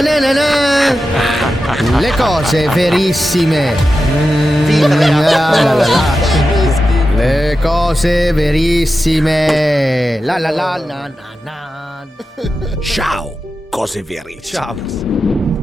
na na na. Le cose verissime. Mm, la la la la. Le cose verissime. La la la na na na. Ciao, cose verissime. Ciao.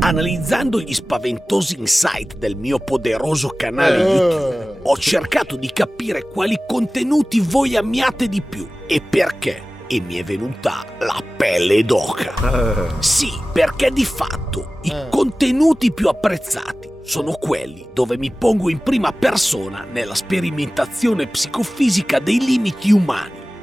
Analizzando gli spaventosi insight del mio poderoso canale YouTube, ho cercato di capire quali contenuti voi amiate di più e perché. E mi è venuta la pelle d'oca. Sì, perché di fatto i contenuti più apprezzati sono quelli dove mi pongo in prima persona nella sperimentazione psicofisica dei limiti umani.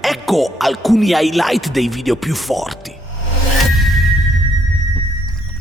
Ecco alcuni highlight dei video più forti.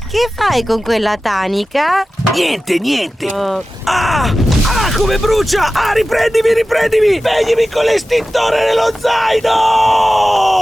Che fai con quella tanica? Niente, niente. Oh, Ah! Ah, come brucia! Ah, riprendimi, riprendimi! Spegnimi con l'estintore nello zaino!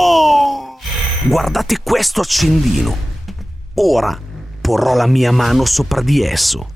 Guardate questo accendino. Ora porrò la mia mano sopra di esso.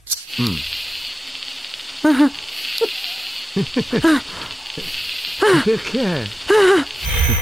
Perché?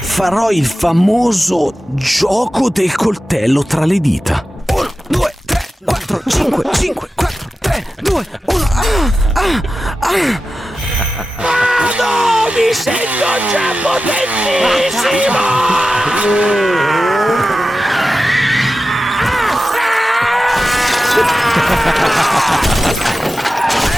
Farò il famoso gioco del coltello tra le dita. 1, 2, 3, 4, 5, 5, 4, 3, 2, 1. Ah, ah, ah. Vado! Mi sento già potentissimo!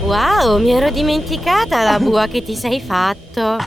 wow, mi ero dimenticata la bua che ti sei fatto.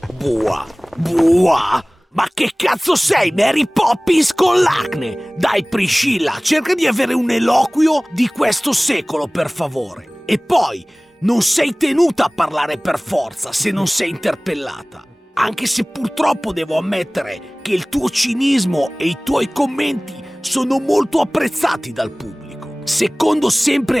Bua, bua! Ma che cazzo sei, Mary Poppins con l'acne? Dai, Priscilla, cerca di avere un eloquio di questo secolo, per favore. E poi, non sei tenuta a parlare per forza se non sei interpellata. Anche se purtroppo devo ammettere che il tuo cinismo e i tuoi commenti sono molto apprezzati dal pubblico. Secondo sempre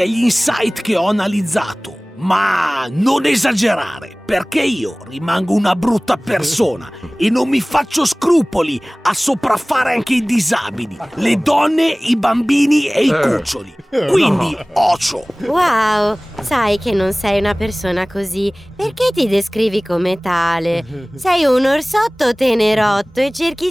agli insight che ho analizzato. Ma non esagerare, perché io rimango una brutta persona e non mi faccio scrupoli a sopraffare anche i disabili, le donne, i bambini e i cuccioli. Quindi, ocio, Wow, sai che non sei una persona così. Perché ti descrivi come tale? Sei un orsotto tenerotto e cerchi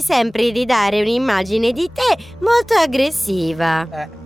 sempre di dare un'immagine di te molto aggressiva.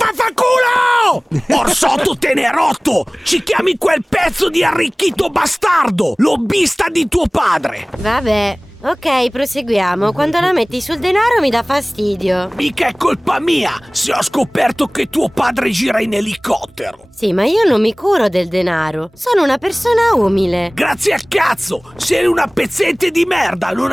Vaffanculo! Orsotto tenerotto! Ci chiami quel pezzo di arricchito bastardo! Lobbista di tuo padre! Vabbè, ok, proseguiamo. Quando la metti sul denaro mi dà fastidio. Mica è colpa mia se ho scoperto che tuo padre gira in elicottero! Sì, ma io non mi curo del denaro. Sono una persona umile. Grazie al cazzo! Sei una pezzente di merda! Non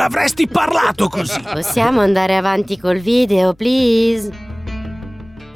avresti parlato così! Possiamo andare avanti col video, please?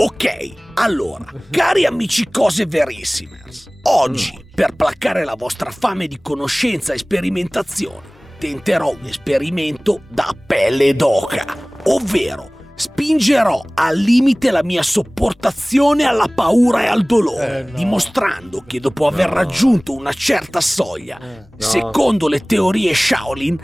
Ok, allora, cari amici cose verissimers, oggi, per placare la vostra fame di conoscenza e sperimentazione, tenterò un esperimento da pelle d'oca, ovvero spingerò al limite la mia sopportazione alla paura e al dolore, dimostrando che dopo aver raggiunto una certa soglia, secondo le teorie Shaolin,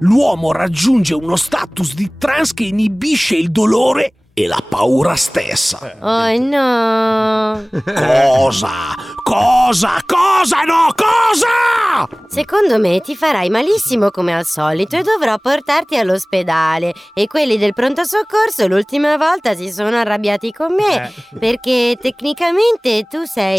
l'uomo raggiunge uno status di trance che inibisce il dolore e la paura stessa. Oh no! Cosa? Cosa? Cosa? No, cosa? Secondo me ti farai malissimo come al solito e dovrò portarti all'ospedale. E quelli del pronto soccorso l'ultima volta si sono arrabbiati con me perché tecnicamente tu sei.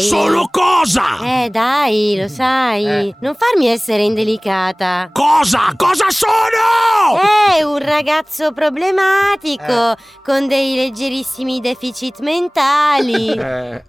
Solo cosa? Eh dai, lo sai. Non farmi essere indelicata. Cosa? Cosa sono? È un ragazzo problematico con dei leggerissimi deficit mentali. Eh,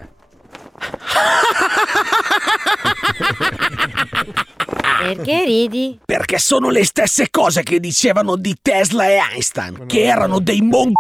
Perché ridi? Perché sono le stesse cose che dicevano di Tesla e Einstein, che erano dei mon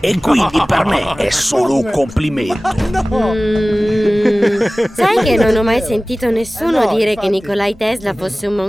e quindi per me è solo un complimento. Mm, sai che non ho mai sentito nessuno dire che Nikolai Tesla fosse un mon...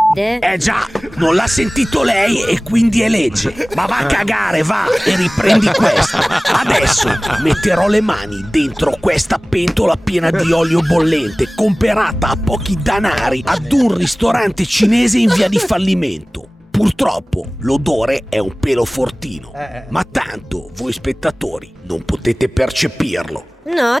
Eh già, non l'ha sentito lei e quindi è legge. Ma va a cagare, va e riprendi questo. Adesso metterò le mani dentro questa pentola piena di olio bollente, comperata a pochi danari ad un ristorante cinese in via di fallimento. Purtroppo l'odore è un pelo fortino, ma tanto voi spettatori non potete percepirlo. No,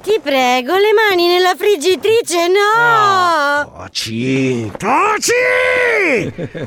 ti prego, le mani nella friggitrice, no! Taci! Taci!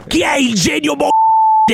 Chi è il genio mo...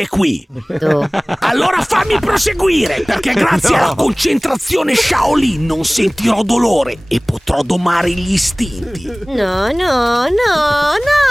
qui? Tu. Allora fammi proseguire, perché grazie alla concentrazione Shaolin non sentirò dolore e potrò domare gli istinti. No, no, no, no!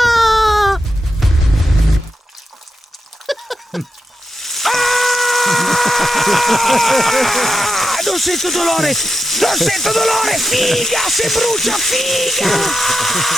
Ah, non sento dolore! Non sento dolore! Figa! Se brucia! Figa!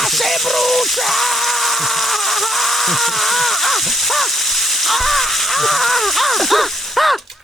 Se brucia!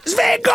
Svengo!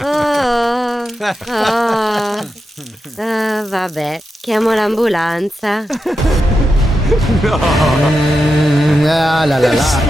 Oh, oh. Ah, vabbè, chiamo l'ambulanza. Mm, ah, la, la, la.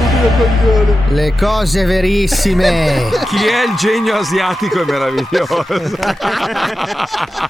Le cose verissime. Chi è il genio asiatico è meraviglioso.